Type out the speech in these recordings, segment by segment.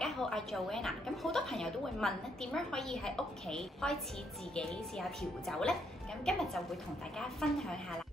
大家好，我 Joanna。咁好多朋友都會問咧，點樣可以喺屋企開始自己試下調酒呢？咁今日就會同大家分享下啦。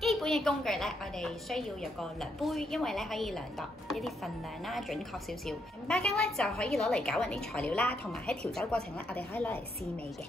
基本嘅工具咧，我哋需要有個量杯，因為咧可以量度一啲份量啦，準確少少。咁巴羹咧就可以攞嚟攪勻啲材料啦，同埋喺調酒過程咧，我哋可以攞嚟試味嘅。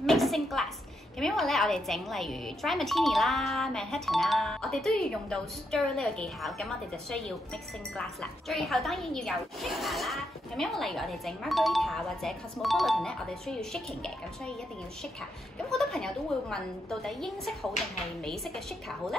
Mixing glass，咁因為咧我哋整例如 dry martini 啦、Manhattan 啦，我哋都要用到 stir 呢個技巧，咁我哋就需要 mixing glass 啦。最後當然要有 shaker 啦，咁因為例如我哋整 margarita 或者 cosmopolitan 咧，我哋需要 shaking 嘅，咁所以一定要 shaker。咁好多朋友都會問，到底英式好定係美式嘅 shaker 好呢？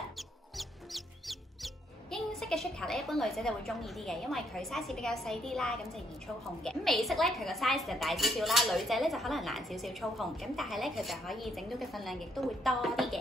英式嘅 shaker 咧，一般女仔就會中意啲嘅，因為佢 size 比較細啲啦，咁就易操控嘅。咁美式咧，佢個 size 就大少少啦，女仔咧就可能難少少操控。咁但係咧，佢就可以整到嘅份量亦都會多啲嘅。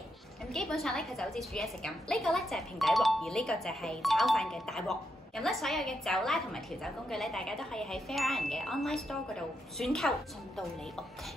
基本上咧，佢就好似煮嘢食咁。呢個咧就係平底鑊，而呢個就係炒飯嘅大鑊。咁咧，所有嘅酒啦同埋調酒工具咧，大家都可以喺 Fair Iron 嘅 online store 嗰度選購，送到你屋企。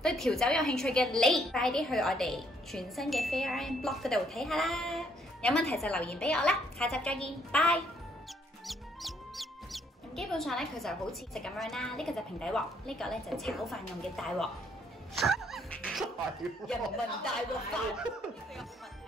對調酒有興趣嘅你，快啲去我哋全新嘅 Fair Iron blog 嗰度睇下啦！有問題就留言俾我啦，下集再見，拜！咁基本上咧，佢就好似食咁樣啦。呢個就平底鑊，呢個咧就炒飯用嘅大鑊。人民大鑊飯，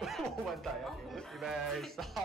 冇問題啊！預備三二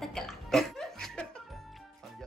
得㗎啦。三一，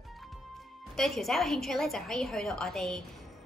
對條仔有興趣咧，就可以去到我哋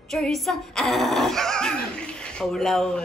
最新啊，好嬲啊！